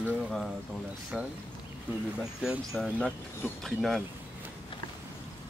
dans la salle que le baptême, c'est un acte doctrinal.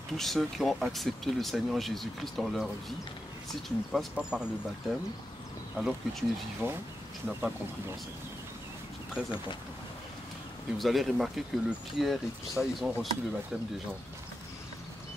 Tous ceux qui ont accepté le Seigneur Jésus-Christ dans leur vie, si tu ne passes pas par le baptême, alors que tu es vivant, tu n'as pas compris l'enseignement. C'est très important. Et vous allez remarquer que le Pierre et tout ça, ils ont reçu le baptême des gens.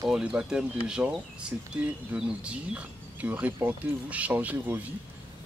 Or, le baptême des gens, c'était de nous dire que répentez-vous, changez vos vies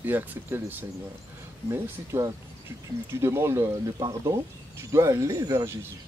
et acceptez le Seigneur. Mais si tu, as, tu, demandes le, pardon, tu dois aller vers Jésus.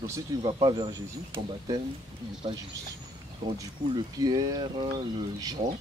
Donc si tu ne vas pas vers Jésus, ton baptême n'est pas juste. Donc du coup, le Pierre, le Jean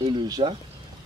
et le Jacques,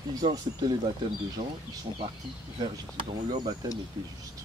ils ont accepté les baptêmes des gens, ils sont partis vers Jésus. Donc leur baptême était juste.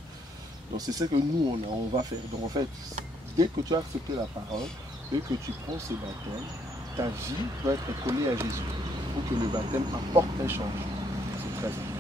Donc c'est ce que nous, on, on va faire. Donc en fait, dès que tu as accepté la parole, dès que tu prends ce baptême, ta vie doit être collée à Jésus pour que le baptême apporte un changement. C'est très important.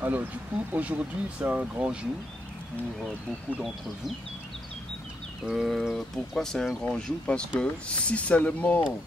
Alors du coup, aujourd'hui, c'est un grand jour pour euh, beaucoup d'entre vous. Euh, pourquoi c'est un grand jour? Parce que si seulement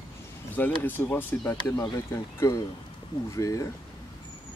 vous allez recevoir ces baptêmes avec un cœur ouvert,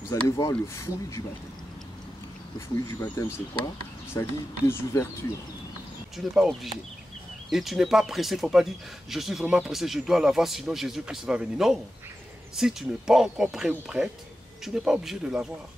vous allez voir le fruit du baptême. Le fruit du baptême, c'est quoi? C'est-à-dire des ouvertures. Tu n'es pas obligé. Et tu n'es pas pressé, il ne faut pas dire, je suis vraiment pressé, je dois l'avoir, sinon Jésus-Christ va venir. Non. Si tu n'es pas encore prêt ou prête, tu n'es pas obligé de l'avoir.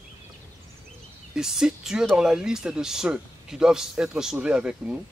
Et si tu es dans la liste de ceux qui doivent être sauvés avec nous,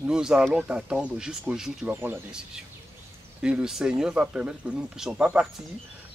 nous allons t'attendre jusqu'au jour où tu vas prendre la décision. Et le Seigneur va permettre que nous ne puissions pas partir,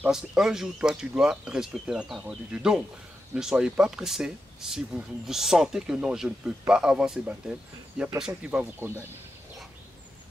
parce qu'un jour, toi, tu dois respecter la parole de Dieu. Donc, ne soyez pas pressés. Si vous, vous, sentez que non, je ne peux pas avoir ces baptêmes, il n'y a personne qui va vous condamner.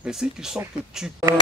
Mais si tu sens que tu peux...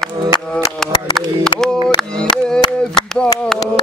Oh, il est vivant.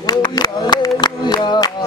Hallelujah.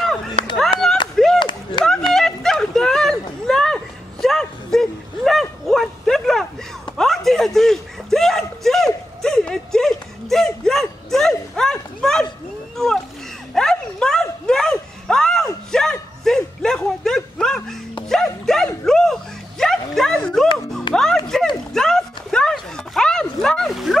Vai, vai.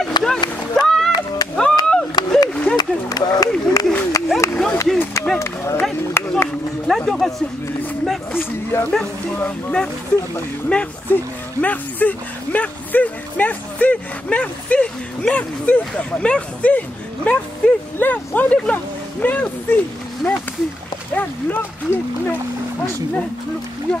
Oh,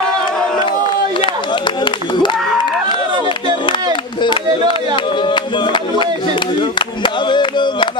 Hallelujah! Hallelujah! Hallelujah. Jésus. Alléluia.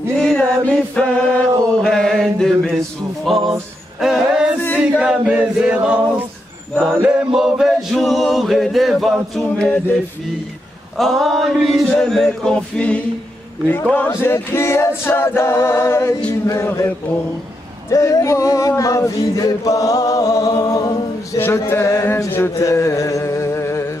Ainsi qu'à mes errances Dans les mauvais jours et devant tous mes défis. En lui je me confie Et quand j'écris El Shaddai Il me répond De moi ma vie dépend. Je t'aime, je t'aime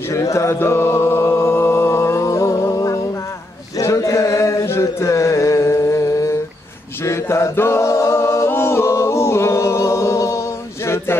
Je t'adore. Je t'aime, je t'aime, je t'adore,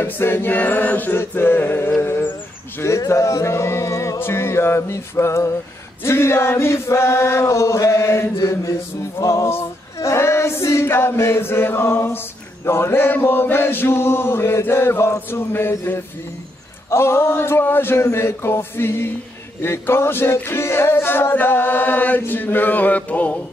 Seigneur, je t'aime, je t'adore, tu as mis fin, tu as mis fin au règne de mes souffrances, ainsi qu'à mes errances, dans les mauvais jours et devant tous mes défis. En toi je me confie, et quand j'écris El Shaddai, tu me réponds.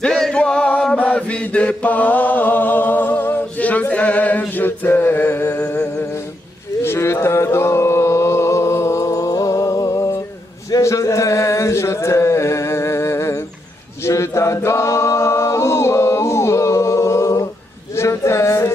De toi ma vie dépend. Je t'aime, je t'aime, je t'adore. Je t'aime, je t'aime, je t'adore. Oh, oh, oh. Je t'aime,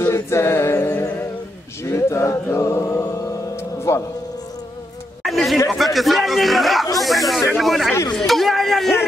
je t'aime, je t'adore. Voilà.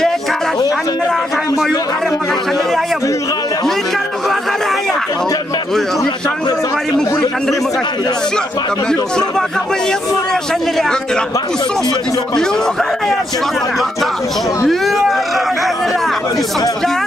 Yekara sandra kai moyo kare maga sandra ayam. Yekara saraya ni sangre wari muguri sangre magashi ni proba kabani mure sangre yo karaya sangre yo sangre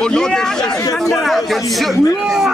au nom de Jésus que Dieu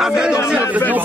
amène dans cette fête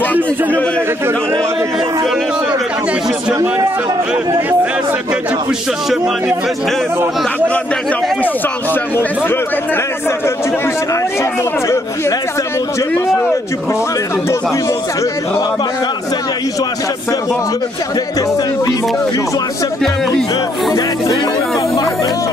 Mon Dieu, laisse que tu puisses te manifester. Laisse que tu puisses te manifester. Ta grandeur, ta puissance, mon Dieu. Laisse que tu puisses agir, mon Dieu. Laisse, mon Dieu, que tu puisses les conduire, mon Dieu. Car Seigneur, ils ont accepté, mon Dieu, de te servir. Ils ont accepté, mon Dieu, d'être,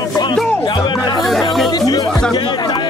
enfants. Yahweh, mon Dieu, que ta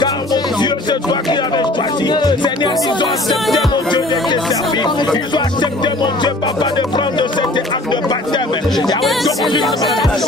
Car, mon Dieu, c'est toi qui avais choisi. Seigneur, ils ont accepté, mon Dieu, de te servir. Ils ont accepté, mon Dieu, papa, de prendre cet acte de baptême.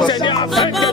Seigneur, afin que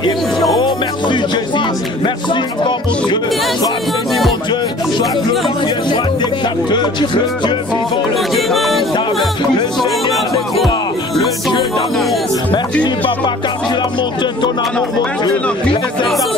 Oh, merci, Jésus. Merci encore, mon Dieu. Sois béni, mon Dieu. Sois glorifié, sois déclaré. Le Dieu vivant, le Dieu véritable. Le Seigneur de gloire. Le Dieu d'amour. Merci, papa, car tu as monté ton amour, mon Dieu.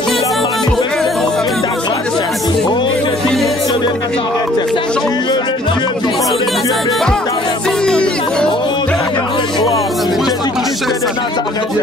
De.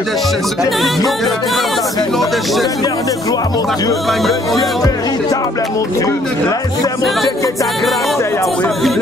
Nom de Jésus. Seigneur de gloire, mon Dieu, Dieu véritable, mon Dieu. Mon Dieu, que ta grâce, Yahweh, que tu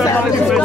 manifester.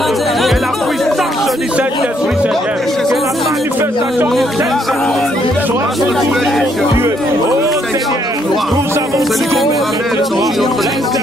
Que la puissance du Saint-Esprit, Seigneur, que la manifestation du Saint-Esprit soit sur nous, mon Dieu. Oh Seigneur, nous avons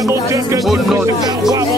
mon Dieu, que tu Au nom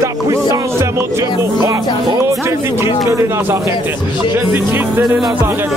ta puissance, mon Dieu, mon roi. Oh Jésus-Christ de Nazareth, Jésus-Christ de Nazareth,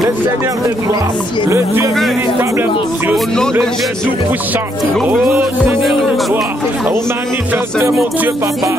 le Seigneur de gloire, le Dieu véritable, mon Dieu, le Dieu tout-puissant. Oh Seigneur de gloire, oh manifeste, mon Dieu, papa.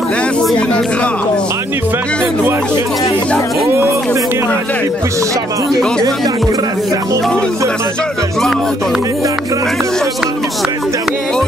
Manifeste-toi, Jésus. Oh Seigneur, puissamment. Et ta grâce, mon Dieu, ta grâce se manifeste, mon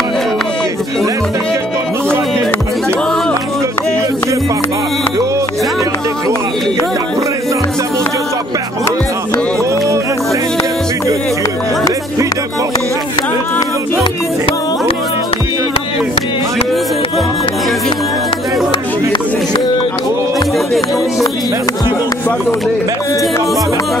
mon Dieu. Merci papa.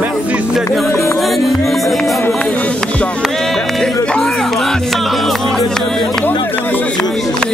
Merci Seigneur. Merci le Dieu vivant.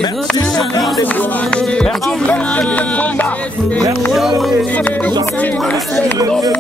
Merci Seigneur des gloires. Merci le combat. Merci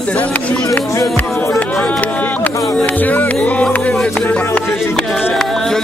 Que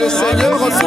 le Seigneur fasse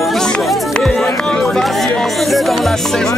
entrer dans la saison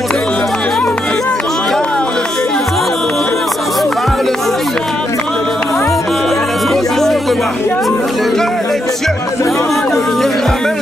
Par le les nous ramènent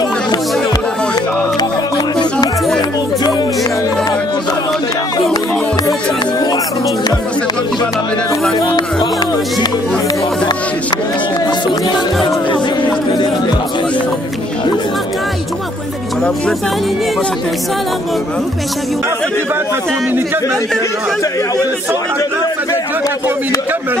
Communiqué, mais le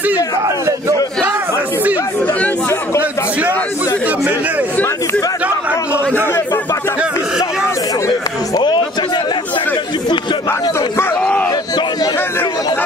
signe, par le Dieu. Vous est mené dans la grandeur par ta puissance. Oh Seigneur, laisse que tu puisses te Par la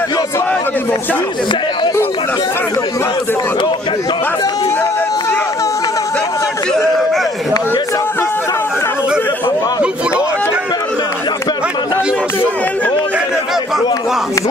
gloire de que tu es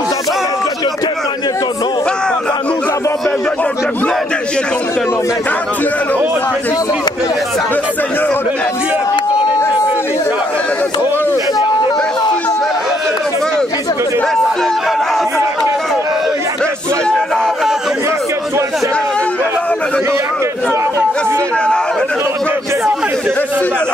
le glorifier ton maintenant. Oh Jésus-Christ, le Seigneur le Dieu vivant et véritable. Oh Seigneur.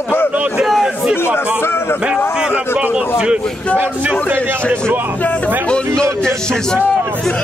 Au nom de. Merci encore, mon Dieu. Merci, Seigneur de gloire. Au nom de Jésus.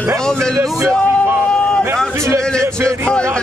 Alléluia. Tu es le Dieu de gloire.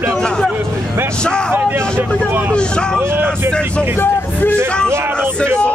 Change la saison. Change la saison.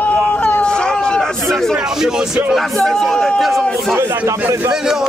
Change la saison. La saison enfants. Est entrée dans.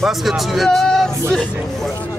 Parce que tu es Dieu.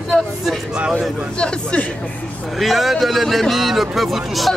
Rien de l'ennemi ne peut vous toucher.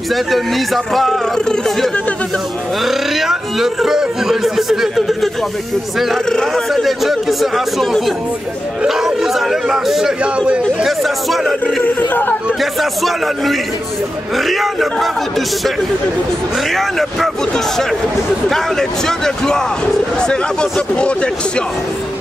Vous êtes mis à part pour Dieu. Rien ne peut vous résister. C'est la grâce de Dieu qui sera sur vous. Quand vous allez marcher, que ce soit la nuit, que ce soit la nuit, rien ne peut vous toucher. Rien ne peut vous toucher. Car le Dieu de gloire sera votre protection.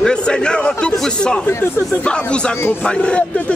Le Seigneur Tout-Puissant va vous accompagner.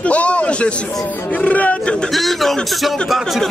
Oh Jésus, une onction particulière,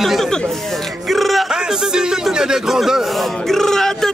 un signe de grandeur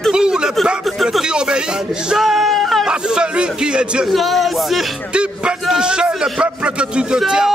pour le peuple qui obéit à celui qui est Dieu. Qui peut toucher le peuple que tu te tiens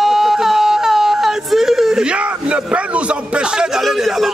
Rien ne peut nous empêcher d'aller de l'avant.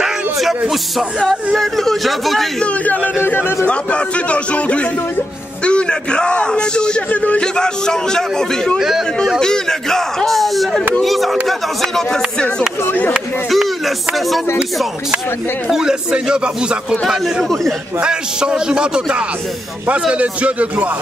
Un Dieu puissant, je vous dis, à partir d'aujourd'hui, grâce qui va changer vos vies. Une grâce. Vous entrez dans une autre saison. Une saison puissante où le Seigneur va vous accompagner. Un changement total. Parce que le Dieu de gloire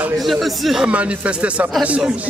a manifesté sa puissance.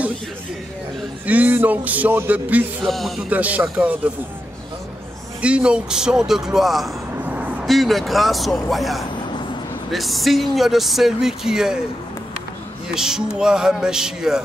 Une onction de buffle pour tout un chacun de vous. Une onction de gloire. Une grâce au royal. Le signe de celui qui est Yeshua HaMashiach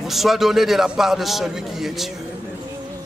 vous soit donné de la part de celui qui est Dieu.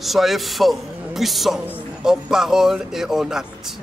Soyez fort, puissant en parole et en acte.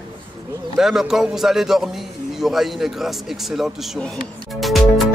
Même quand vous allez dormir, il y aura une grâce excellente sur vous.